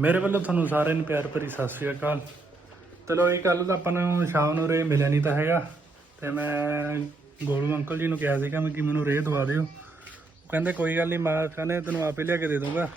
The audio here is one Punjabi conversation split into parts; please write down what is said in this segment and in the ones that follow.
ਮੇਰੇ ਵੱਲੋਂ ਤੁਹਾਨੂੰ ਸਾਰਿਆਂ ਨੂੰ ਪਿਆਰ ਭਰੀ ਸਤਿ ਸ਼੍ਰੀ ਅਕਾਲ। ਚਲੋ, ਇਹ ਕੱਲ ਤਾਂ ਆਪਾਂ ਨੂੰ ਸ਼ਾਮ ਨੂੰ ਰੇ ਮਿਲਿਆ ਨਹੀਂ ਤਾਂ ਹੈਗਾ। ਤੇ ਮੈਂ ਗੋਲੂ ਅੰਕਲ ਜੀ ਨੂੰ ਕਿਹਾ ਸੀਗਾ ਮੈਂ ਕਿ ਮੈਨੂੰ ਰੇ ਦਵਾ ਦਿਓ। ਉਹ ਕਹਿੰਦੇ, ਕੋਈ ਗੱਲ ਨਹੀਂ, ਮੈਂ ਕਹਿੰਦੇ, ਤੈਨੂੰ ਆਪੇ ਲਿਆ ਕੇ ਦੇ ਦੂੰਗਾ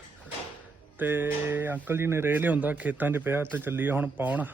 ਤੇ ਅੰਕਲ ਜੀ ਨੇ ਰੇ ਲਿਆਉਂਦਾ, ਖੇਤਾਂ 'ਚ ਪਿਆ, ਤੇ ਚੱਲੀਏ ਹੁਣ ਪਾਉਣ।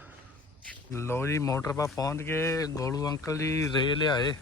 ਲੋ ਜੀ, ਮੋਟਰ ਪਾ ਪਹੁੰਚ ਗਏ। ਗੋਲੂ ਅੰਕਲ ਜੀ ਰੇ ਲਿਆਏ।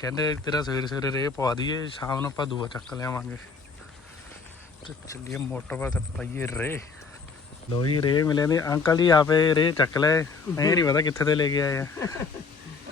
ਕਹਿੰਦੇ, ਤੇਰਾ ਸਵੇਰੇ ਸਵੇਰੇ ਰੇ ਪਵਾ ਦਈਏ, ਸ਼ਾਮ ਨੂੰ ਆਪਾਂ ਦੂਆ ਚੱਕ ਲਿਆਵਾਂਗੇ। ਤੇ ਚੱਲੀਏ ਮੋਟਰ ਪਾ ਤੇ ਪਾਈਏ ਰੇ। ਲੋ ਜੀ ਰੇ ਮਿਲੇ ਨੇ। ਅੰਕਲ ਜੀ ਆਪੇ ਰੇ ਚੱਕ ਲਏ। ਨਹੀਂ ਨਹੀਂ ਪਤਾ ਕਿੱਥੇ ਤੇ ਲੈ ਕੇ ਆਏ ਆ।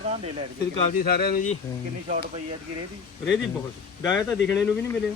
ਭਾਂਡੇ ਲੈ ਸਤਿ ਸ਼੍ਰੀ ਅਕਾਲ ਜੀ ਸਾਰਿਆਂ ਨੂੰ ਜੀ। ਕਿੰਨੀ ਸ਼ਾਟ ਪਈ ਅੱਜ ਕੀ ਰੇਦੀ ਰੇਦੀ ਬਹੁਤ। ਗਾਇ ਤਾਂ ਦਿਖਣੇ ਨੂੰ ਵੀ ਨਹੀਂ ਮਿਲੇ।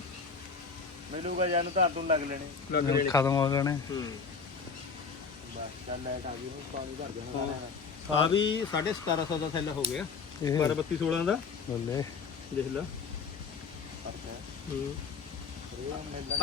ਮਿਲੂਗਾ ਜਾਨੂੰ ਤਾਂ ਤੁਹਾਨੂੰ ਲੱਗ ਲੈਣੇ। ਲੱਗ ਨੇ। ਖਤਮ ਹੋ ਜਾਣੇ। ਹੂੰ। ਬਸ ਚੱਲ ਲੈਟ ਆ ਗਈ ਪਾਣੀ ਭਰ ਜਾਣਾ ਆ ਵੀ 1750 ਦਾ ਸੈੱਲ ਹੋ ਗਿਆ। ਇਹ। 12 32 16 ਦਾ। ਬੱਲੇ। ਦੇਖ ਲਾ। ਹੂੰ।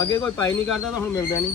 ਅੱਗੇ ਕੋਈ ਪਾਈ ਨਹੀਂ ਕਰਦਾ ਤਾਂ ਹੁਣ ਮਿਲਦਾ ਨਹੀਂ।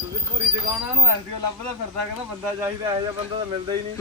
ਤੁਸੀਂ ਪੂਰੀ ਜਗਾਉਣਾ ਨੂੰ ਐਸਡੀਓ ਲੱਭਦਾ ਫਿਰਦਾ ਕਹਿੰਦਾ ਬੰਦਾ ਚਾਹੀਦਾ ਇਹੋ ਜਿਹਾ ਬੰਦਾ ਤਾਂ ਮਿਲਦਾ ਹੀ ਨਹੀਂ।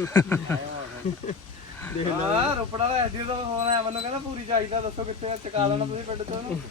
ਦੇਖ ਹਾਂ ਰੋਪੜਾ ਦਾ ਐਸਡੀਓ ਦਾ ਫੋਨ ਆਇਆ ਮੈਨੂੰ ਕਹਿੰਦਾ ਪੂਰੀ ਚਾਹੀਦਾ ਦੱਸੋ ਕਿੱਥੇ ਆ ਚਕਾ ਲੈਣਾ ਤੁਸੀਂ ਪਿੰਡ ਤੋਂ ਇਹਨੂੰ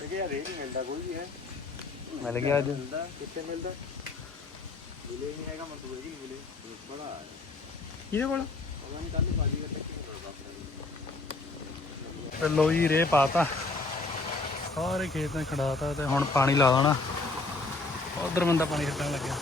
ਤੇ ਕਿ ਯਾਰ ਇਹ ਨਹੀਂ ਮਿਲਦਾ ਕੋਈ ਵੀ ਹੈ। ਮਿਲ ਗਿਆ ਅੱਜ। ਮਿਲਦਾ ਕਿੱਥੇ ਮਿਲਦਾ? ਮਿਲੇ ਨਹੀਂ ਹੈਗਾ ਮਤਲਬ ਇਹ ਨਹੀਂ ਮਿਲੇ। ਬੜਾ ਕਿਹਦੇ ਕੋਲ? ਪਤਾ ਨਹੀਂ ਕੱਲ ਬਾਜੀ ਕਰਕੇ ਕੀ ਕਰਦਾ ਤੇ ਲੋ ਜੀ ਰੇ ਪਾਤਾ ਸਾਰੇ ਖੇਤ ਨੇ ਖੜਾਤਾ ਤੇ ਹੁਣ ਪਾਣੀ ਲਾ ਦੇਣਾ। ਉਧਰ ਬੰਦਾ ਪਾਣੀ ਛੱਡਣ ਲੱਗਿਆ।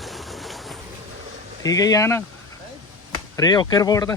ਠੀਕ ਹੈ ਨਾ ਰੇ ਓਕੇ ਰਿਪੋਰਟ ਤੇ।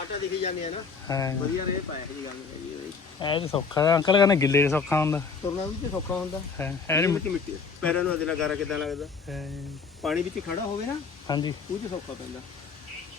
ਆਟਾ ਦਿਖੀ ਜਾਂਦੇ ਆ ਨਾ। ਹਾਂ। ਵਧੀਆ ਰੇ ਪਾਇਆ ਜੀ ਗੱਲ ਉਹਦੀ। ਇਹ ਤਾਂ ਸੌਖਾ ਹੈ। ਅੰਕਲ ਕਹਿੰਦੇ ਗਿੱਲੇ ਸੌਖਾ ਹੁੰਦਾ। ਤੁਰਨਾ ਵੀ ਤੇ ਸੌਖਾ ਹੁੰਦਾ। ਹੈ ਇਹ ਵਿੱਚ ਮਿੱਟੀ ਪੈਰਾਂ ਨੂੰ ਅਦਲਾ ਗਾਰਾ ਕਿਦਾਂ ਲੱਗਦਾ? ਇਹ- ਪਾਣੀ ਵਿੱਚ ਖੜਾ ਹੋਵੇ ਨਾ ਹਾਂਜੀ। ਉਹ ਚ ਸੌਖਾ ਪੈਂਦਾ।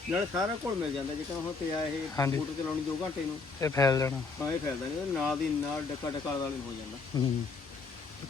ਨਾਲ ਸਾਰਾ ਘੁਲ ਮਿਲ ਜਾਂਦਾ ਜੇ ਹੁਣ ਪਿਆ ਇਹ ਹਾਂਜੀ। ਮੋਟਰ ਚਲਾਉਣੀ 2 ਘੰਟੇ ਨੂੰ। ਇਹ ਫੈਲ ਜਾਣਾ। ਤਾਂ ਇਹ ਫਾਇਦਾ ਨਹੀਂ ਨਾਲ ਦੀ ਨਾਲ ਡੱਕਾ ਡੱਕਾ ਵਾਲੇ ਹੋ ਜਾਂਦਾ। ਹੂੰ।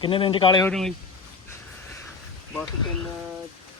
ਕਿੰਨੇ ਦਿਨ ਚ ਕਾਲੇ ਹੋ ਜੂਗੀ ਬਸ ਤਿੰਨ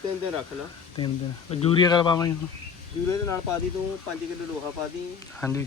ਤਿੰਨ ਦਿਨ ਰੱਖ ਲਾ। ਤਿੰਨ ਦਿਨ। ਯੂਰੀਆ ਕਰ ਪਾਵਾਂਗੇ ਹੁਣ। ਜੂਰੇ ਦੇ ਨਾਲ ਪਾ ਦੀ ਤੂੰ 5 ਕਿਲੋ ਲੋਹਾ ਪਾ ਦੀ। ਹਾਂਜੀ।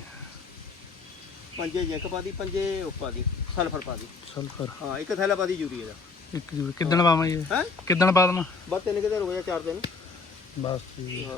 ਪੰਜੇ ਜਿੰਕ ਪਾ ਦੀ ਪੰਜੇ ਉਹ ਪਾ ਦੀ ਸਲਫਰ ਪਾ ਦੀ। ਸਲਫਰ। ਹਾਂ ਇੱਕ ਥੈਲਾ ਪਾ ਦੀ ਯੂਰੀਆ ਦਾ। ਇੱਕ ਯੂਰੀ ਕਿੱਦਣ ਪਾਵਾਂਗੇ ਹੈ? ਕਿੱਦਣ ਪਾ ਦੇਣਾ? ਬਸ ਤਿੰਨ ਕਿਤੇ ਰੋਇਆ ਚਾਰ ਦਿਨ। ਬਸ ਠੀਕ। ਹਾਂ।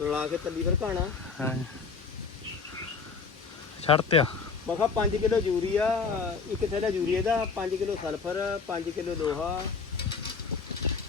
ਰਲਾ ਕੇ ਤੱਲੀ ਫਿਰ ਘਾਣਾ। ਹਾਂ ਛੱਡ ਤਿਆ ਮੈਂ ਕਿਹਾ 5 ਕਿਲੋ ਯੂਰੀਆ ਇੱਕ ਥੈਲਾ ਯੂਰੀਆ ਦਾ 5 ਕਿਲੋ ਸਲਫਰ 5 ਕਿਲੋ ਲੋਹਾ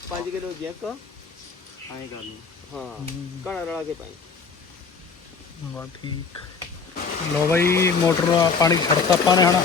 5 ਕਿਲੋ ਜਿੰਕ। ਐਂ ਕਰ ਲੂ ਹਾਂ ਘਾਣਾ ਰਲਾ ਕੇ ਪਾਈ। ਵਾ ਠੀਕ। ਲੋ ਬਾਈ ਮੋਟਰ ਦਾ ਪਾਣੀ ਛੱਡਤਾ ਆਪਾਂ ਨੇ ਹੁਣ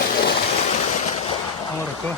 ਹੋਰ ਰੱਖੋ।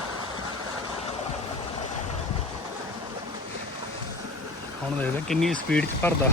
ਹੁਣ ਦੇਖਦੇ ਕਿੰਨੀ ਸਪੀਡ 'ਚ ਭਰਦਾ।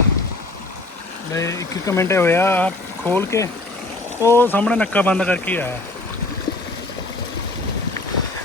ਲੈ, ਇੱਕ ਇੱਕ ਮਿੰਟ ਹੋਇਆ, ਖੋਲ ਕੇ, ਉਹ ਸਾਹਮਣੇ ਨੱਕਾ ਬੰਦ ਕਰਕੇ ਆਇਆ।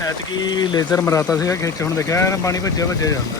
ਐਤਕੀ ਲੇਜ਼ਰ ਮਰਾਤਾ ਸੀਗਾ, ਖਿੱਚ ਹੁਣ ਦੇਖਿਆ, ਐਨ ਪਾਣੀ ਭੱਜਿਆ ਭੱਜਿਆ ਜਾਂਦਾ।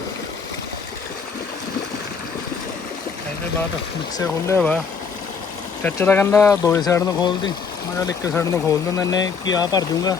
ਇਹਦੇ ਬਾਅਦ ਮਿਕਸੇ ਖੋਲਿਆ ਵਾ। ਚਾਚਾ ਦਾ ਕਹਿੰਦਾ ਦੋਵੇਂ ਸਾਈਡ ਨੂੰ ਖੋਲਦੀ। ਮੈਂ ਕਿਹਾ, ਇੱਕ ਸਾਈਡ ਨੂੰ ਖੋਲ ਦਿੰਦਾ ਨੇ ਕਿ ਆ ਭਰ ਜੂਗਾ।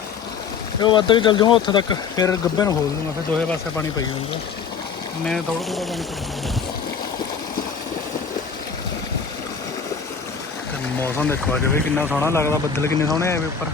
ਤੇ ਉਹ ਵੱਧ ਕੇ ਚੱਲ ਜਾਊਗਾ ਉੱਥੇ ਤੱਕ ਫਿਰ ਗੱਬੇ ਨੂੰ ਖੋਲ ਦੂੰਗਾ, ਫਿਰ ਦੋਹੇ ਪਾਸੇ ਪਾਣੀ ਪਈ ਜਾਊਗਾ। ਮੈਂ ਥੋੜਾ ਥੋੜਾ ਪਾਣੀ ਪਾ ਦੂੰਗਾ ਤੇ ਮੌਸਮ ਦੇਖੋ ਅੱਜ ਵੀ ਕਿੰਨਾ ਸੋਹਣਾ ਲੱਗਦਾ, ਬੱਦਲ ਕਿੰਨੇ ਸੋਹਣੇ ਆਏ ਵੇ ਉੱਪਰ।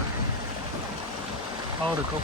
ਆਹ ਦੇਖੋ।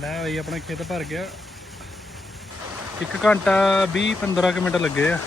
ਲੈ ਬਈ, ਆਪਣਾ ਖੇਤ ਭਰ ਗਿਆ। ਇੱਕ ਘੰਟਾ 20 15 ਕੁ ਮਿੰਟ ਲੱਗੇ ਆ।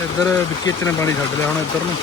ਇੱਧਰ ਵਿੱਕੀ ਚ ਨੇ ਪਾਣੀ ਛੱਡ ਲਿਆ ਹੁਣ ਇੱਧਰ ਨੂੰ।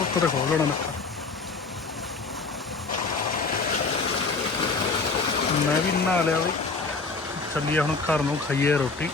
ਉੱਥੇ ਤੇ ਖੋਲ ਲੈਣਾ ਨੱਕਾ। ਮੈਂ ਵੀ ਨਹਾ ਲਿਆ ਬਈ। ਚੱਲੀਏ ਹੁਣ ਘਰ ਨੂੰ, ਖਾਈਏ ਰੋਟੀ।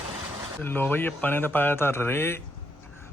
ਤੇ ਲੋ ਬਈ, ਆਪਾਂ ਨੇ ਤਾਂ ਪਾਇਆ ਤਾਂ ਰੇ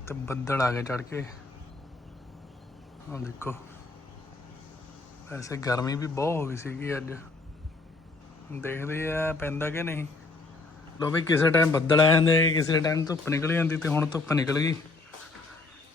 ਤੇ ਬੱਦਲ ਆ ਗਏ ਚੜ ਕੇ। ਆਹ ਦੇਖੋ, ਵੈਸੇ ਗਰਮੀ ਵੀ ਬਹੁਤ ਹੋ ਗਈ ਸੀਗੀ ਅੱਜ। ਦੇਖਦੇ ਆ, ਪੈਂਦਾ ਕਿ ਨਹੀਂ। ਲੋ ਬਈ, ਕਿਸੇ ਟਾਈਮ ਬੱਦਲ ਆ ਜਾਂਦੇ, ਕਿਸੇ ਟਾਈਮ ਧੁੱਪ ਨਿਕਲ ਜਾਂਦੀ ਤੇ ਹੁਣ ਧੁੱਪ ਨਿਕਲ ਗਈ।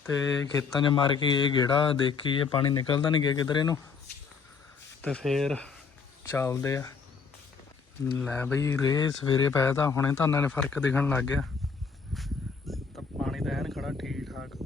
ਤੇ ਖੇਤਾਂ 'ਚ ਮਾਰ ਕੇ ਇਹ ਗੇੜਾ ਦੇਖੀ ਇਹ ਪਾਣੀ ਨਿਕਲਦਾ ਨਹੀਂ ਗਿਆ ਕਿਧਰੇ ਨੂੰ। ਤੇ ਫੇਰ ਚੱਲਦੇ ਆ। ਲੈ ਬਈ ਰੇ ਸਵੇਰੇ ਪਾਇਆ ਤਾਂ ਹੁਣੇ ਧਾਨਾਂ ਨੇ ਫ਼ਰਕ ਦਿਖਣ ਲੱਗ ਗਿਆ। ਤਾਂ ਪਾਣੀ ਤਾਂ ਐਨ ਖੜਾ ਠੀਕ ਠਾਕ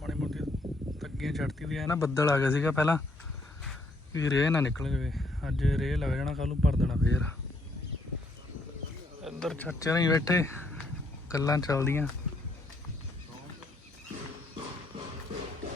ਮਾੜੀ ਮੋਟੀ ਤੱਗੀਆਂ ਚੜਤੀ ਦੀ ਐ ਨਾ ਬੱਦਲ ਆ ਗਿਆ ਸੀਗਾ ਪਹਿਲਾਂ। ਵੀ ਰੇ ਨਾ ਨਿਕਲ ਜਾਵੇ। ਅੱਜ ਰੇ ਲੱਗ ਜਾਣਾ ਕੱਲ ਨੂੰ ਭਰ ਦੇਣਾ ਫੇਰ। ਇੱਧਰ ਚਾਚੇ ਨਹੀਂ ਬੈਠੇ ਗੱਲਾਂ ਚੱਲਦੀਆਂ।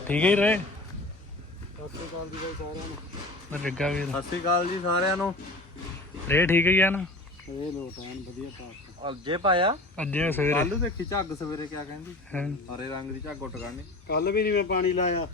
ਠੀਕ ਹੈ ਰੇ ਸਤਿ ਸ਼੍ਰੀ ਅਕਾਲ ਜੀ ਸਾਰਿਆਂ ਨੂੰ। ਸਤਿ ਸ਼੍ਰੀ ਅਕਾਲ ਜੀ ਸਾਰਿਆਂ ਨੂੰ। ਰੇ ਠੀਕ ਹੈ ਆ ਨਾ? ਇਹ ਲੋਟ ਐਨ ਵਧੀਆ ਪਾਸ ਅਲਜੇ ਪਾਇਆ? ਅੱਜ ਇਹ ਸਵੇਰੇ। ਕੱਲ ਦੇਖੀ ਝੱਗ ਸਵੇਰੇ ਕਿਆ ਕਹਿੰਦੀ। ਹਰੇ ਰੰਗ ਦੀ ਝੱਗ ਉੱਟ ਕਰਨੀ। ਕੱਲ ਵੀ ਨਹੀਂ ਮੈਂ ਪਾਣੀ ਲਾਇਆ।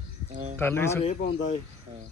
ਕੱਲ ਵੀ ਇਹ ਪਾਉਂਦਾ ਏ। ਹਾਂ।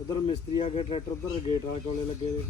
ਉਧਰ ਮਿਸਤਰੀ ਆ ਗਿਆ ਟਰੈਕਟਰ ਉਧਰ ਗੇਟ ਵਾਲੇ ਕੋਲੇ ਲੱਗੇ ਦੇ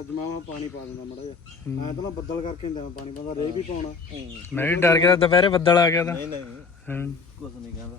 ਅੱਜ ਮੈਂ ਪਾਣੀ ਪਾ ਦਿੰਦਾ ਮੜਾ ਜਿਹਾ। ਐ ਤਾਂ ਨਾ ਬੱਦਲ ਕਰਕੇ ਮੈਂ ਪਾਣੀ ਪਾਉਂਦਾ ਰੇ ਵੀ ਪਾਉਣਾ। ਮੈਂ ਵੀ ਡਰ ਗਿਆ ਦੁਪਹਿਰੇ ਬੱਦਲ ਆ ਗਿਆ ਤਾਂ। ਨਹੀਂ ਨਹੀਂ। ਕੁਝ ਨਹੀਂ ਕਹਿੰਦਾ।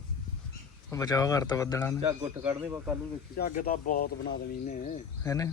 ਬਚਾਓ ਕਰਤਾ ਬੱਦਲਾਂ ਨੇ। ਝੱਗ ਉੱਠ ਕੱਢਣੀ ਬਾ ਕੱਲ ਨੂੰ ਦੇਖੀ। ਝੱਗ ਤਾਂ ਬਹੁਤ ਬਣਾ ਦੇਣੀ ਨੇ? ਹੈਨੇ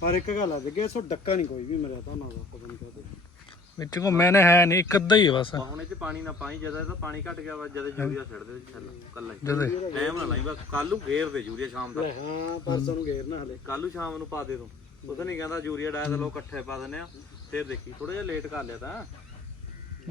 ਪਰ ਇੱਕ ਗੱਲ ਆ ਦੇਖਿਆ ਸੋ ਡੱਕਾ ਨਹੀਂ ਕੋਈ ਵੀ ਮੇਰਾ ਤਾਂ ਨਾ ਪਤਾ ਨਹੀਂ ਕਹਦੇ ਵਿੱਚ ਘੁੰਮੇ ਨੇ ਹੈ ਨਹੀਂ ਇੱਕ ਅੱਧਾ ਹੀ ਬਸ। ਹੁਣ ਇਹ ਚ ਪਾਣੀ ਨਾ ਪਾਈ ਜਦ ਇਹਦਾ ਪਾਣੀ ਘਟ ਗਿਆ ਵਾ ਜਦ ਯੂਰੀਆ ਛੱਡ ਦੇ ਛੱਲ ਕੱਲਾ ਹੀ। ਜਦੇ ਟਾਈਮ ਨਾ ਲਾਈ ਬਸ ਕੱਲ ਨੂੰ ਘੇਰ ਦੇ ਯੂਰੀਆ ਸ਼ਾਮ ਦਾ। ਹਾਂ ਪਰਸੋਂ ਨੂੰ ਘੇਰਨਾ ਹਲੇ। ਕੱਲ ਨੂੰ ਸ਼ਾਮ ਨੂੰ ਪਾ ਦੇ ਤੂੰ। ਉਹ ਤਾਂ ਨਹੀਂ ਕਹਿੰਦਾ ਯੂਰੀਆ ਡਾਇਆ ਤਾਂ ਲੋਕ ਇਕੱਠੇ ਪਾ ਦਿੰਦੇ ਆ ਫਿਰ ਦੇਖੀ ਥੋੜਾ ਜਿਹਾ ਲੇਟ ਕਰ ਲਿਆ ਤਾਂ।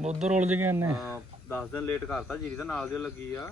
ਉਧਰ ਉਲਝ ਗਏ ਨੇ ਹਾਂ 10 ਦਿਨ ਲੇਟ ਕਰਤਾ ਜੀਰੀ ਤਾਂ ਨਾਲ ਦੀ ਲੱਗੀ ਆ।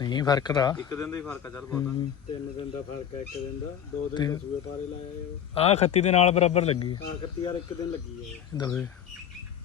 ਨਹੀਂ ਫ਼ਰਕ ਤਾਂ ਇੱਕ ਦਿਨ ਦਾ ਹੀ ਫ਼ਰਕ ਆ ਚੱਲ ਬਹੁਤਾ। ਤਿੰਨ ਦਿਨ ਦਾ ਫ਼ਰਕ ਹੈ ਇੱਕ ਦਿਨ ਦਾ। ਦੋ ਦਿਨ ਦਾ ਸੂਏ ਪਾਰੇ ਲਾਇਆ ਆਹ ਖੱਤੀ ਦੇ ਨਾਲ ਬਰਾਬਰ ਲੱਗੀ ਆ। ਕੱਤੀ ਯਾਰ ਇੱਕ ਦਿਨ ਲੱਗੀ ਹੈ ਦੋਵੇਂ।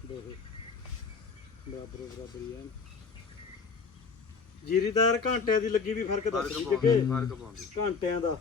ਦੋਹੇ। ਬਰਾਬਰ ਬਰਾਬਰ ਹੀ ਆ। ਜੀਰੀਦਾਰ ਘੰਟਿਆਂ ਦੀ ਲੱਗੀ ਵੀ ਫ਼ਰਕ ਦੱਸ ਦੀ ਜੱਗੇ ਫ਼ਰਕ ਪਾਉਂਦੀ। ਘੰਟਿਆਂ ਦਾ।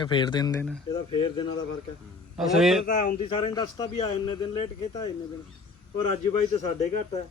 ਇਹ ਫੇਰ ਦਿੰਦੇ ਨੇ। ਇਹਦਾ ਫੇਰ ਦਿਨਾਂ ਦਾ ਫ਼ਰਕ ਹੈ। ਆ ਸਵੇਰ ਤਾਂ ਆਉਂਦੀ ਸਾਰਿਆਂ ਨੂੰ ਦੱਸਤਾ ਵੀ ਆ ਇੰਨੇ ਦਿਨ ਲੇਟ ਕੀਤਾ ਇੰਨੇ ਦਿਨ। ਉਹ ਰਾਜੂ ਬਾਈ ਤੇ ਸਾਡੇ ਘੱਟ ਹੈ।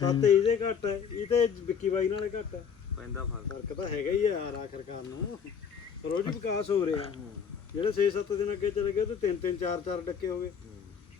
ਸੱਤ ਇਹਦੇ ਘੱਟ ਹੈ ਇਹ ਤੇ ਵਿੱਕੀ ਬਾਈ ਨਾਲੇ ਘੱਟ ਹੈ ਪੈਂਦਾ ਫ਼ਰਕ। ਫ਼ਰਕ ਤਾਂ ਹੈਗਾ ਹੀ ਆ ਯਾਰ ਆਖਰਕਾਰ ਨੂੰ। ਰੋਜ਼ ਹੀ ਵਿਕਾਸ ਹੋ ਰਿਹਾ। ਜਿਹੜੇ 6-7 ਦਿਨ ਅੱਗੇ ਚਲੇ ਗਏ ਉਹ ਤੇ 3-3 4-4 ਡੱਕੇ ਹੋ ਗਏ।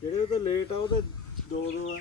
ਜਿਹੜੇ ਉਹ ਤੇ ਲੇਟ ਆ ਉਹ ਤੇ 2-2 ਆ।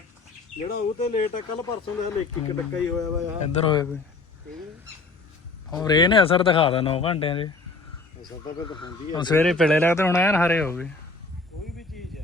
ਜਿਹੜਾ ਉਹ ਤੇ ਲੇਟ ਆ ਕੱਲ ਪਰਸੋਂ ਦਾ ਹਲੇ ਇੱਕ ਇੱਕ ਡੱਕਾ ਹੀ ਹੋਇਆ ਵਾ ਇੱਧਰ ਹੋਏ ਪਏ ਹੋਰ ਇਹ ਨੇ ਅਸਰ ਦਿਖਾਦਾ 9 ਘੰਟਿਆਂ ਦੇ। ਅਸਰ ਤਾਂ ਫਿਰ ਦਿਖਾਉਂਦੀ ਹੁਣ ਸਵੇਰੇ ਪਿਲੇ ਲੱਗਦੇ ਹੁਣ ਐਨ ਹਰੇ ਹੋ ਗਏ। ਕੋਈ ਵੀ ਚੀਜ਼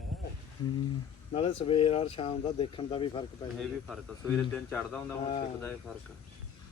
ਹੂੰ। ਨਾਲੇ ਸਵੇਰ ਔਰ ਸ਼ਾਮ ਦਾ ਦੇਖਣ ਦਾ ਵੀ ਫ਼ਰਕ ਪੈ ਇਹ ਜਾਂਦਾ। ਵੀ ਫ਼ਰਕ ਆ। ਸਵੇਰੇ ਦਿਨ ਚੜਦਾ ਹੁੰਦਾ ਹੁਣ ਛਿਪਦਾ ਇਹ ਫ਼ਰਕ। ਆ।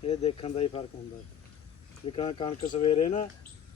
ਇਹ ਦੇਖਣ ਦਾ ਹੀ ਫ਼ਰਕ ਹੁੰਦਾ ਜਿਕਾਂ ਕਣਕ ਸਵੇਰੇ ਨਾ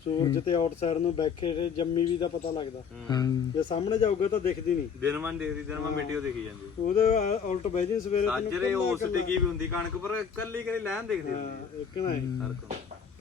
ਸੂਰਜ ਤੇ ਆਊਟਸਾਈਡ ਨੂੰ ਬੈਠੇ ਤੇ ਜੰਮੀ ਵੀ ਦਾ ਪਤਾ ਲੱਗਦਾ। ਹੂੰ। ਜੇ ਸਾਹਮਣੇ ਜਾਊਗਾ ਤਾਂ ਦਿਖਦੀ ਨਹੀਂ। ਦਿਨ ਮਨ ਦੇਖਦੀ ਦਿਨ ਮਨ ਮਿੱਟੀ ਉਹ ਦੇਖੀ ਜਾਂਦੀ। ਉਹਦੇ ਉਲਟ ਬਹਿ ਜੀ ਸਵੇਰੇ ਸਾਜਰੇ ਉਸ ਤੇ ਕੀ ਵੀ ਹੁੰਦੀ ਕਣਕ ਪਰ ਕੱਲੀ ਕੱਲੀ ਲੈਣ ਦੇਖਦੀ ਹੁੰਦੀ। ਹਾਂ, ਇੱਕ ਨਾ ਫ਼ਰਕ।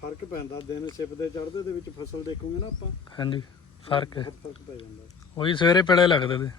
ਫ਼ਰਕ ਪੈਂਦਾ ਦਿਨ ਛਿਪਦੇ ਚੜਦੇ ਦੇ ਵਿੱਚ ਫਸਲ ਦੇਖੂਗੇ ਨਾ ਆਪਾਂ। ਹਾਂਜੀ ਫ਼ਰਕ ਫ਼ਰਕ ਪੈ ਜਾਂਦਾ। ਉਹੀ ਸਵੇਰੇ ਪਿਲੇ ਲੱਗਦੇ ਤੇ।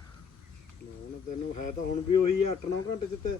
ਹੁਣ ਤੈਨੂੰ ਹੈ ਤਾਂ ਹੁਣ ਵੀ ਉਹੀ 8-9 ਘੰਟੇ ਚ ਤੇ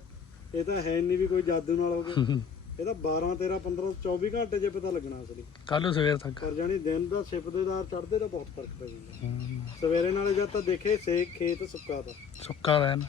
ਇਹ ਤਾਂ ਹੈ ਨਹੀਂ ਵੀ ਕੋਈ ਜਾਦੂ ਨਾਲ ਹੋ ਗਿਆ। ਇਹ ਤਾਂ 12 13 15 24 ਘੰਟੇ ਜੇ ਪਤਾ ਲੱਗਣਾ ਅਸਲੀ। ਕੱਲ ਨੂੰ ਸਵੇਰ ਤੱਕ। ਪਰ ਜਾਨੀ ਦਿਨ ਦਾ ਛਿਪਦੇਦਾਰ ਚੜਦੇ ਦਾ ਬਹੁਤ ਫ਼ਰਕ ਪੈ ਜਾਂਦਾ। ਹੂੰ। ਸਵੇਰੇ ਨਾਲੇ ਜਦ ਤਾਂ ਦੇਖੇ ਸੇਕ ਖੇਤ ਸੁੱਕਾ ਤਾਂ। ਸੁੱਕਾ ਰਹਿਣ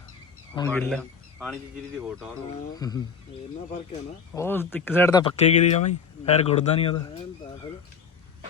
ਹੁਣ ਗਿੱਲਾ। ਪਾਣੀ ਚ ਜੀਰੀ ਦੀ ਹੋਰ ਟੌਰ ਹੋਊ। ਹਾਂ ਹੂੰ। ਇਹਨਾਂ ਫ਼ਰਕ ਹੈ ਨਾ। ਉਹ ਇੱਕ ਸਾਈਡ ਤਾਂ ਪੱਕੇ ਗਿਰੀ ਜਾਵਾਂ ਫੇਰ ਗੁੜਦਾ ਨਹੀਂ ਉਹਦਾ। ਐਨ ਤਾਂ ਫਿਰ।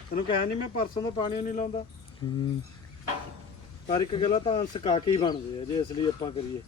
ਤੈਨੂੰ ਕਹਿਆ ਨਹੀਂ ਮੈਂ ਪਰਸੋਂ ਦਾ ਪਾਣੀ ਨਹੀਂ ਲਾਉਂਦਾ? ਹੂੰ। ਪਰ ਇੱਕ ਗੱਲਾਂ ਤਾਂ ਸਕਾ ਕੇ ਹੀ ਬਣਦੇ ਆ ਜੇ ਇਸ ਲਈ ਆਪਾਂ ਕਰੀਏ।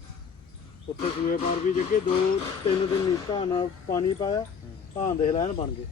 ਉੱਥੇ ਸੂਏ ਪਾਰ ਵੀ ਜੱਗੇ ਦੋ ਤਿੰਨ ਦਿਨ ਨਹੀਂ ਧਾਨ ਪਾਣੀ ਪਾਇਆ ਧਾਨ ਦੇ ਲੈਣ ਬਣ ਗਏ।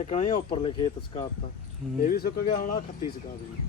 ਇੱਕ ਨਾ ਹੀ ਉੱਪਰਲੇ ਖੇਤ ਸਕਾਤਾ। ਇਹ ਵੀ ਸੁੱਕ ਗਿਆ ਹੁਣ ਆ ਖੱਤੀ ਸਕਾ ਦੇਣੀ।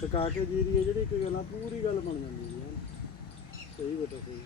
ਸਕਾ ਕੇ ਜੀਰੀ ਹੈ ਜਿਹੜੀ ਇੱਕ ਗੱਲਾਂ ਪੂਰੀ ਗੱਲ ਬਣ ਜਾਂਦੀ ਹੈ। ਸਹੀ ਬੇਟਾ ਸਹੀ।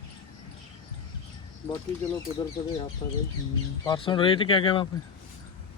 ਬਾਕੀ ਚਲੋ ਕੁਦਰਤ ਦੇ ਹੱਥ ਆ ਬਈ। ਪਰਸੋਂ ਰੇਟ ਕਿਆ ਗਿਆ ਵਾਪੇ?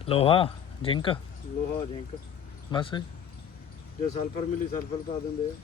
ਲੋਹਾ ਜਿੰਕ? ਲੋਹਾ ਜਿੰਕ। ਬਸ। ਜੇ ਸਲਫਰ ਮਿਲੀ ਸਲਫਰ ਪਾ ਦਿੰਦੇ ਆ।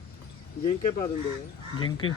ਜਿੰਕੇ ਪਾ ਦਿੰਦੇ ਆ। ਜਿੰਕ?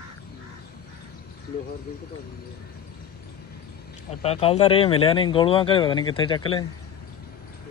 ਲੋਹਾ ਜਿੰਕ ਪਾ ਦਿੰਦੇ ਆ ਆਪਾਂ ਕੱਲ ਦਾ ਰੇ ਮਿਲਿਆ ਨਹੀਂ ਗੋਲੂਆਂ ਘਰੇ ਪਤਾ ਨਹੀਂ ਕਿੱਥੇ ਚੱਕ ਲਏ। ਹੀ।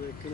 ਆ।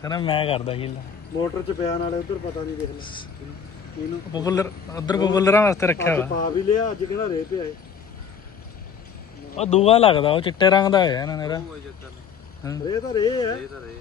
ਕਹਿੰਦਾ ਮੈਂ ਕਰਦਾ ਕਿੱਲਾ ਮੋਟਰ ਚ ਪਿਆ ਨਾਲੇ ਉਧਰ ਪਤਾ ਨਹੀਂ ਦੇਖ ਲੈ। ਇਹਨੂੰ ਪਪੂਲਰ ਉਧਰ ਪਪੂਲਰਾਂ ਵਾਸਤੇ ਰੱਖਿਆ ਅੱਜ ਵਾ। ਪਾ ਵੀ ਲਿਆ ਅੱਜ ਕਹਿੰਦਾ ਰੇ ਪਿਆ ਏ। ਉਹ ਦੂਆ ਲੱਗਦਾ ਉਹ ਚਿੱਟੇ ਰੰਗ ਦਾ ਹੋਇਆ ਇਹਨਾਂ ਨੇ ਇਹਦਾ ਕੋਈ ਚੱਕਰ ਨਹੀਂ ਹੂੰ। ਰੇ ਤਾਂ ਰੇ ਹੈ ਇਹ ਤਾਂ ਰਹੇ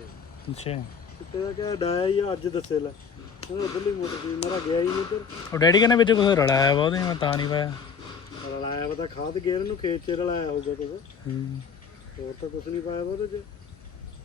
ਅੱਛਾ। ਕਿਤੇ ਦਾ ਕਿਹਾ ਡਾਇਆ ਹੀ ਆ, ਅੱਜ ਦੱਸੇ ਲੈ। ਉਹ ਉਧਰਲੀ ਮੋਟਰ ਦੀ ਮੇਰਾ ਗਿਆ ਹੀ ਨਹੀਂ ਉਧਰ। ਉਹ ਡੈਡੀ ਕਹਿੰਦੇ ਵਿੱਚ ਕੁਝ ਰਲਾਇਆ ਵਾ ਉਹਦੇ ਮੈਂ ਤਾਂ ਨਹੀਂ ਪਾਇਆ। ਰਲਾਇਆ ਵਾ ਤਾਂ ਖਾਦ ਗੇਰ ਨੂੰ ਖੇਤ ਚ ਰਲਾਇਆ ਹੋਊਗਾ ਕੁਝ ਹੂੰ। ਹੋਰ ਤਾਂ ਕੁਝ ਨਹੀਂ ਪਾਇਆ ਵਾ ਉਹਦੇ ਚ।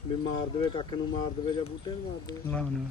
ਵੀ ਮਾਰ ਦੇਵੇ ਕੱਖ ਨੂੰ ਮਾਰ ਦੇਵੇ ਜਾਂ ਬੂਟੇ ਨੂੰ ਮਾਰ ਦੇਵੇ। ਨਾ ਨਾ।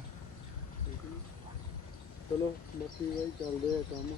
ਚਲੋ ਬਾਕੀ ਬਾਈ ਚੱਲਦੇ ਆ ਕੰਮ।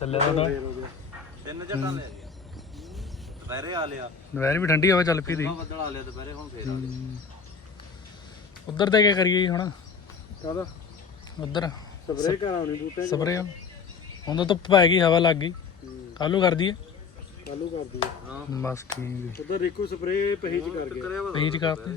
ਚੱਲਿਆ ਤਾਂ ਫੇਰ ਹੋ ਗਿਆ ਤਿੰਨ ਝਟਾਂ ਲੈ ਗਿਆ ਦੁਪਹਿਰੇ ਆ ਲਿਆ। ਦੁਪਹਿਰ ਵੀ ਠੰਡੀ ਹਵਾ ਚੱਲ ਪਈ ਦੀ ਬੱਦਲ ਆ ਲਿਆ ਦੁਪਹਿਰੇ ਹੁਣ ਫੇਰ ਆ ਲਿਆ ਉਧਰ ਤੇ ਕੀ ਕਰੀਏ ਜੀ ਹੁਣ? ਕਾਹਦਾ ਉਧਰ। ਸਪਰੇਅ ਕਰਾਉਣੀ ਬੂਟੇ ਚ। ਸਪਰੇ ਹੁਣ ਤਾਂ ਧੁੱਪ ਪੈ ਗਈ ਹਵਾ ਲੱਗ ਗਈ। ਕੱਲੂ ਕਰ ਦਈਏ ਚਾਲੂ ਕਰਦੀ ਆ ਹਾਂ। ਬਸ ਠੀਕ ਉਧਰ ਰਿਕੂ ਸਪਰੇਅ ਪਹੀ ਚ ਕਰ ਗਿਆ ਕਰਤੇ?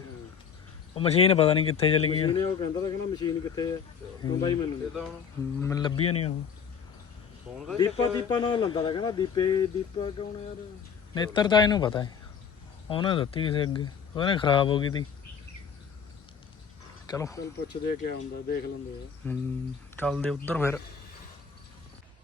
ਉਹ ਮਸ਼ੀਨ ਪਤਾ ਨਹੀਂ ਕਿੱਥੇ ਚਲੀ ਗਈ ਆ। ਇਹਨੇ ਉਹ ਕਹਿੰਦਾ ਤਾਂ ਕਹਿੰਦਾ ਮਸ਼ੀਨ ਕਿੱਥੇ ਹੈ? ਤੂੰ ਬਾਈ ਮੈਨੂੰ ਦੇ। ਤਾਂ ਹੁਣ ਹੂੰ, ਮੈਨੂੰ ਲੱਭੀ ਨਹੀਂ ਉਹ। ਦੀਪਾ ਦੀਪਾ ਨਾਲ ਲੰਦਾ ਦਾ ਕਹਿੰਦਾ ਦੀਪੇ ਦੀਪਾ ਕੌਣ ਯਾਰ? ਨੇਤਰ ਤਾਂ ਇਹਨੂੰ ਪਤਾ ਹੈ। ਉਹਨੇ ਦਿੱਤੀ ਕਿਸੇ ਅੱਗੇ। ਉਹਨੇ ਖਰਾਬ ਹੋ ਗਈ ਤੀ। ਚਲੋ। ਚਲ ਪੁੱਛਦੇ ਆ ਕਿਆ ਹੁੰਦਾ ਦੇਖ ਲੈਂਦੇ ਆ। ਹੂੰ ਚੱਲਦੇ ਉੱਧਰ ਫਿਰ।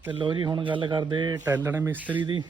ਤੇ ਲੋ ਜੀ, ਹੁਣ ਗੱਲ ਕਰਦੇ ਟੈਲਣ ਮਿਸਤਰੀ ਦੀ।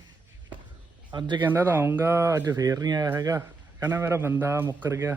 ਅੱਜ ਕਹਿੰਦਾ ਤਾਂ ਆਉਂਗਾ ਅੱਜ ਫੇਰ ਨਹੀਂ ਆਇਆ ਹੈਗਾ। ਕਹਿੰਦਾ ਮੇਰਾ ਬੰਦਾ ਮੁੱਕਰ ਗਿਆ।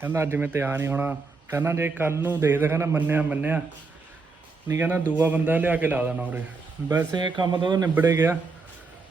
ਕਹਿੰਦਾ ਅੱਜ ਮੈਂ ਤਿਆਰ ਨਹੀਂ ਹੋਣਾ। ਕਹਿੰਦਾ ਜੇ ਕੱਲ ਨੂੰ ਦੇਖਦਾ, ਕਹਿੰਦਾ ਮੰਨਿਆ ਮੰਨਿਆ। ਨਹੀਂ ਕਹਿੰਦਾ ਦੂਆ ਬੰਦਾ ਲਿਆ ਕੇ ਲਾ ਦੇਣਾ ਉਰੇ। ਵੈਸੇ ਇਹ ਕੰਮ ਤਾਂ ਉਹ ਨਿਬੜੇ ਗਿਆ।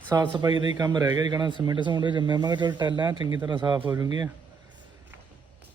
ਸਾਫ਼ ਸਫ਼ਾਈ ਦਾ ਹੀ ਕੰਮ ਰਹਿ ਗਿਆ ਜੀ, ਕਹਿੰਦਾ ਸਿਮੈਂਟ ਸਮੂੰਟ ਜੰਮਿਆ। ਮੈਂ ਕਿਹਾ ਚਲ ਟੈਲਾਂ ਚੰਗੀ ਤਰ੍ਹਾਂ ਸਾਫ਼ ਹੋ ਜੂਗੀਆਂ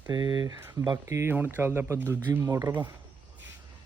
ਤੇ ਬਾਕੀ ਹੁਣ ਚੱਲਦਾ ਆਪਾਂ ਦੂਜੀ ਮੋਟਰ 'ਪਾ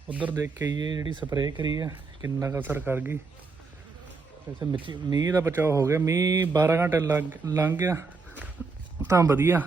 ਉਧਰ ਦੇਖ ਕੇ ਆਈਏ ਜਿਹੜੀ ਸਪਰੇਅ ਕਰੀ ਆ। ਕਿੰਨਾ ਕੁ ਅਸਰ ਕਰ ਗਈ। ਵੈਸੇ ਮਿੱਚੀ ਮੀਂਹ ਦਾ ਬਚਾਅ ਹੋ ਗਿਆ। ਮੀਂਹ 12 ਘੰਟੇ ਲੱਗ ਲੰਘ ਗਿਆ। ਤਾਂ ਵਧੀਆ।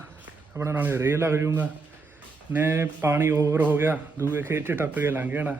ਆਪਣਾ ਨਾਲੇ ਰੇਹ ਲੱਗ ਜੂਗਾ ਨੇ ਪਾਣੀ ਓਵਰ ਹੋ ਗਿਆ। ਦੂਏ ਖੇਤ 'ਚ ਟੱਪ ਕੇ ਲੰਘ ਜਾਣਾ।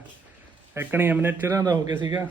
ਐਕਣੀ ਅਮਨੇ ਚਿਰਾਂ ਦਾ ਹੋ ਗਿਆ ਸੀਗਾ।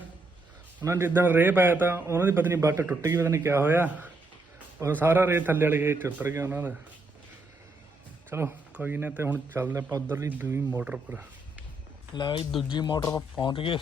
ਉਹਨਾਂ ਨੇ ਜਿੱਦਾਂ ਰੇਹ ਪਾਇਆ ਤਾਂ ਉਹਨਾਂ ਦੀ ਪਤਨੀ ਬੱਟ ਟੁੱਟ ਗਈ। ਪਤਾ ਨਹੀਂ ਕਿਆ ਹੋਇਆ। ਉਹ ਸਾਰਾ ਰੇਹ ਥੱਲੇ ਵਾਲੇ ਖੇਤ 'ਚ ਉਤਰ ਗਿਆ ਉਹਨਾਂ ਦਾ। ਚਲੋ, ਕੋਈ ਨਾ, ਤੇ ਹੁਣ ਚੱਲਦੇ ਆਪਾਂ ਉਧਰਲੀ ਦੂਜੀ ਮੋਟਰ ਪਰ। ਲੈ ਬਈ, ਦੂਜੀ ਮੋਟਰ ਪਰ ਪਹੁੰਚ ਗਏ।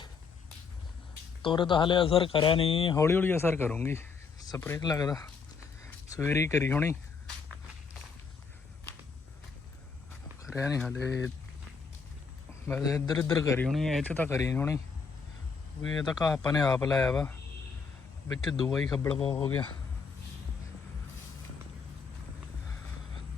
ਤੁਰ ਤਾਂ ਹਲੇ ਅਸਰ ਕਰਿਆ ਨਹੀਂ ਹੌਲੀ ਹੌਲੀ ਅਸਰ ਕਰੂੰਗੀ। ਸਪਰੇਅ ਲੱਗਦਾ। ਸਵੇਰੇ ਹੀ ਕਰੀ ਹੋਣੀ। ਕਰਿਆ ਨਹੀਂ ਹਲੇ। ਵੈਸੇ ਇੱਧਰ ਇੱਧਰ ਕਰੀ ਹੋਣੀ, ਇਹ ਚ ਤਾਂ ਕਰੀ ਨਹੀਂ ਹੋਣੀ। ਵੀ ਇਹ ਤਾਂ ਘਾਹ ਆਪਾਂ ਨੇ ਆਪ ਲਾਇਆ ਵਾ। ਵਿੱਚ ਦੂਆ ਹੀ ਖੱਬਲ ਪਾ ਹੋ ਗਿਆ।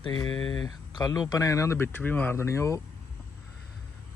ਤੇ ਕੱਲ ਆਪਾਂ ਨੇ ਇਹਨਾਂ ਦੇ ਵਿੱਚ ਵੀ ਮਾਰ ਦੇਣੀ ਉਹ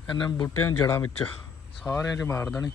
ਇਹਨਾਂ ਬੂਟਿਆਂ ਦੀ ਜੜਾਂ ਵਿੱਚ, ਸਾਰਿਆਂ 'ਚ ਮਾਰ ਦੇਣੀ।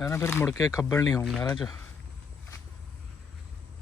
ਹੈ ਨਾ, ਫਿਰ ਮੁੜ ਕੇ ਖੱਬਲ ਨਹੀਂ ਹੋਊਗਾ ਇਹਨਾਂ 'ਚ।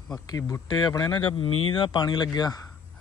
ਬਾਕੀ ਬੂਟੇ ਆਪਣੇ ਨਾ, ਜਦ ਮੀਂਹ ਦਾ ਪਾਣੀ ਲੱਗਿਆ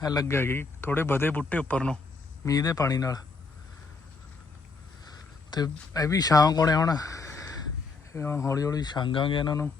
ਐ ਲੱਗਿਆ ਕਿ ਥੋੜੇ ਵਧੇ ਬੂਟੇ ਉੱਪਰ ਨੂੰ ਮੀਂਹ ਦੇ ਪਾਣੀ ਨਾਲ। ਤੇ ਇਹ ਵੀ ਛਾਂ ਕੋਣੇ ਹੁਣ ਹੌਲੀ ਹੌਲੀ ਛਾਂਗਾਂਗੇ ਇਹਨਾਂ ਨੂੰ।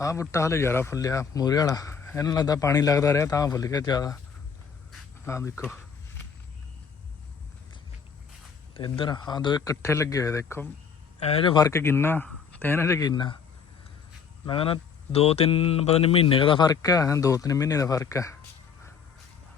ਆਹ ਬੂਟਾ ਹਲੇ ਜ਼ਿਆਦਾ ਫੁੱਲਿਆ, ਮੂਰੇ ਵਾਲਾ। ਇਹਨੂੰ ਲੱਗਦਾ ਪਾਣੀ ਲੱਗਦਾ ਰਿਹਾ, ਤਾਂ ਫੁੱਲ ਗਿਆ ਜ਼ਿਆਦਾ। ਆਹ ਦੇਖੋ। ਤੇ ਇੱਧਰ, ਆਹ ਦੋ ਇਕੱਠੇ ਲੱਗੇ ਹੋਏ, ਦੇਖੋ। ਇਹ ਜੋ ਫ਼ਰਕ ਕਿੰਨਾ? ਤੇ ਇਹਨਾਂ 'ਚ ਕਿੰਨਾ? ਮੈਂ ਕਹਿੰਦਾ ਦੋ ਤਿੰਨ, ਪਤਾ ਨਹੀਂ ਮਹੀਨੇ ਦਾ ਫ਼ਰਕ ਹੈ, ਦੋ ਤਿੰਨ ਮਹੀਨੇ ਦਾ ਫ਼ਰਕ ਹੈ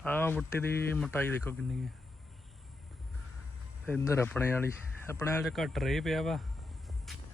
ਆਹ ਬੁੱਟੇ ਦੀ ਮੋਟਾਈ ਦੇਖੋ ਕਿੰਨੀ ਹੈ ਤੇ ਇੱਧਰ ਆਪਣੇ ਵਾਲੀ, ਆਪਣੇ ਵਾਲੇ ਘੱਟ ਰਹੇ ਪਿਆ ਵਾ।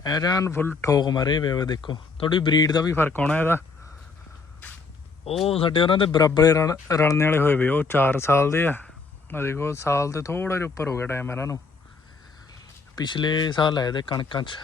ਇਹ ਜਾਨ ਫੁੱਲ ਠੋਕ ਮਾਰੇ ਪਿਆ ਵਾ, ਦੇਖੋ। ਥੋੜੀ ਬਰੀਡ ਦਾ ਵੀ ਫ਼ਰਕ ਆਉਣਾ ਇਹਦਾ। ਉਹ ਸਾਡੇ ਉਹਨਾਂ ਦੇ ਬਰਾਬਰੇ ਰਲ, ਰਲਣੇ ਵਾਲੇ ਹੋਏ ਵੇ, ਉਹ 4 ਸਾਲ ਦੇ ਆ। ਆ ਦੇਖੋ, ਸਾਲ ਤੇ ਥੋੜਾ ਜਿਹਾ ਉੱਪਰ ਹੋ ਗਿਆ ਟਾਈਮ ਇਹਨਾਂ ਨੂੰ। ਪਿਛਲੇ ਸਾਲ ਆਏ ਦੇ ਕਣਕਾਂ 'ਚ।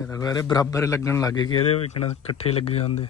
ਇਹ ਦੇਖੋ ਇਹਦੇ ਬਰਾਬਰ ਲੱਗਣ ਲੱਗੇ ਕਿ ਇਹਦੇ ਵਿੱਚ ਇਕੱਠੇ ਲੱਗੇ ਜਾਂਦੇ।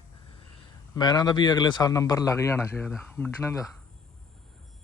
ਮੈਨਾਂ ਦਾ ਵੀ ਅਗਲੇ ਸਾਲ ਨੰਬਰ ਲੱਗ ਜਾਣਾ ਸ਼ਾਇਦ ਵੱਢਣੇ ਦਾ।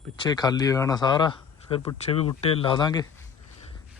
ਪਿੱਛੇ ਖਾਲੀ ਹੋ ਜਾਣਾ ਸਾਰਾ, ਫਿਰ ਪਿੱਛੇ ਵੀ ਬੁੱਟੇ ਲਾ ਦਾਂਗੇ।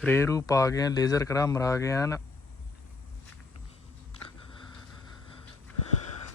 ਰੇ ਰੂ ਪਾ ਕੇ ਲੇਜ਼ਰ ਕਰਾ ਮਰਾ ਗਏ ਐਨ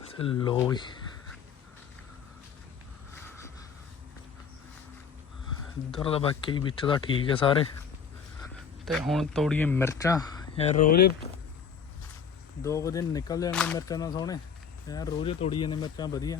ਤੇ ਲੋ ਵੀ ਇੱਧਰ ਦਾ ਬਾਕੀ ਵਿੱਚ ਦਾ ਠੀਕ ਹੈ ਸਾਰੇ। ਤੇ ਹੁਣ ਤੋੜੀਏ ਮਿਰਚਾਂ। ਯਾਰ ਰੋਜ਼ ਦੋ ਕੁ ਦਿਨ ਨਿਕਲ ਜਾਂਦੇ ਮਿਰਚਾਂ ਨਾਲ ਸੋਹਣੇ। ਯਾਰ ਰੋਜ਼ ਤੋੜੀ ਜਾਂਦੇ ਮਿਰਚਾਂ ਵਧੀਆ।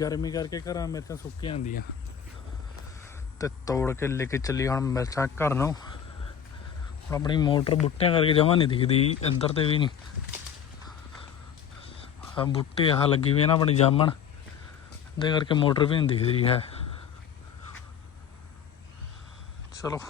ਗਰਮੀ ਕਰਕੇ ਘਰਾਂ ਮਿਰਚਾਂ ਸੁੱਕ ਜਾਂਦੀਆਂ ਤੇ ਤੋੜ ਕੇ ਲੈ ਕੇ ਚੱਲੀ ਹੁਣ ਮਿਰਚਾਂ ਘਰ ਨੂੰ। ਹੁਣ ਆਪਣੀ ਮੋਟਰ ਬੁੱਟਿਆਂ ਕਰਕੇ ਜਮਾ ਨਹੀਂ ਦਿਖਦੀ, ਇੱਧਰ ਤੇ ਵੀ ਨਹੀਂ। ਆ ਬੁੱਟੇ ਆਹ ਲੱਗੀ ਵੀ ਨਾ ਆਪਣੀ ਜਾਮਣ। ਦੇ ਕਰਕੇ ਮੋਟਰ ਵੀ ਨਹੀਂ ਦਿਖਦੀ ਹੈ। ਚਲੋ।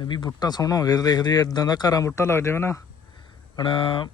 ਇਹ ਵੀ ਬੁੱਟਾ ਸੋਹਣਾ ਹੋ ਗਿਆ ਦੇਖਦੇ ਇਦਾਂ ਦਾ ਘਰਾਂ ਬੁੱਟਾ ਲੱਗ ਜਾਵੇ ਨਾ ਆਪਣਾ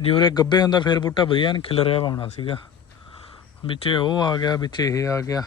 ਜਿਉਰੇ ਗੱਬੇ ਹੁੰਦਾ ਫਿਰ ਬੂਟਾ ਵਧੀਆ ਨਹੀਂ ਖਿਲ ਰਿਹਾ ਪਾਉਣਾ ਸੀਗਾ। ਵਿੱਚ ਉਹ ਆ ਗਿਆ, ਵਿੱਚ ਇਹ ਆ ਗਿਆ।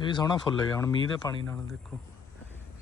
ਇਹ ਵੀ ਸੋਹਣਾ ਫੁੱਲ ਗਿਆ, ਹੁਣ ਮੀਂਹ ਦੇ ਪਾਣੀ ਨਾਲ ਦੇਖੋ।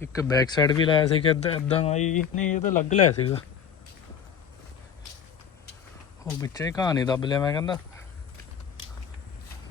ਇੱਕ ਬੈਕ ਸਾਈਡ ਵੀ ਲਾਇਆ ਸੀ ਕਿ ਇਦਾਂ ਆਈ ਨਹੀਂ, ਇਹ ਤਾਂ ਲੱਗ ਲਿਆ ਸੀਗਾ। ਉਹ ਵਿੱਚੇ ਘਾਹ ਨਹੀਂ ਦੱਬ ਲਿਆ, ਮੈਂ ਕਹਿੰਦਾ।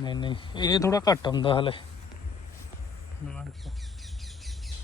ਨਹੀਂ ਨਹੀਂ, ਇਹ ਥੋੜਾ ਘੱਟ ਹੁੰਦਾ ਹਲੇ।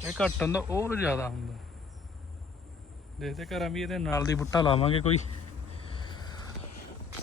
ਇਹ ਘੱਟ ਹੁੰਦਾ, ਉਹ ਜ਼ਿਆਦਾ ਹੁੰਦਾ। ਦੇਖਦੇ ਘਰਾਂ ਵੀ ਇਹਦੇ ਨਾਲ ਦੀ ਬੁੱਟਾ ਲਾਵਾਂਗੇ ਕੋਈ।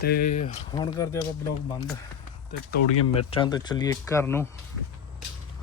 ਤੇ ਹੁਣ ਕਰਦੇ ਆਪਾਂ ਬਲੌਗ ਬੰਦ। ਤੇ ਤੋੜੀਏ ਮਿਰਚਾਂ ਤੇ ਚੱਲੀਏ ਘਰ ਨੂੰ।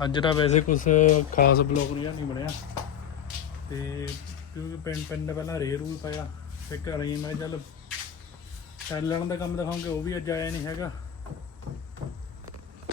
ਅੱਜ ਦਾ ਵੈਸੇ ਕੁਝ ਖਾਸ ਬਲੌਗ ਨਹੀਂ ਨਹੀਂ ਬਣਿਆ। ਤੇ ਕਿਉਂਕਿ ਪਿੰਡ ਪਿੰਡ ਪਹਿਲਾਂ ਰੇ ਰੂਲ ਪਾਇਆ। ਤੇ ਘਰ ਹੀ ਮੈਂ ਚੱਲ ਚੱਲਣ ਦਾ ਕੰਮ ਦਿਖਾਉਂਗੇ, ਉਹ ਵੀ ਅੱਜ ਆਇਆ ਨਹੀਂ ਹੈਗਾ।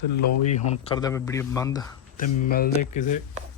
ਤੇ ਲੋ ਵੀ ਹੁਣ ਕਰਦਾ ਮੈਂ ਵੀਡੀਓ ਬੰਦ। ਤੇ ਮਿਲਦੇ ਕਿਸੇ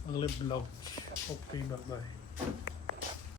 ਅਗਲੇ ਬਲੌਗ ਓਕੇ ਬਾਏ ਬਾਏ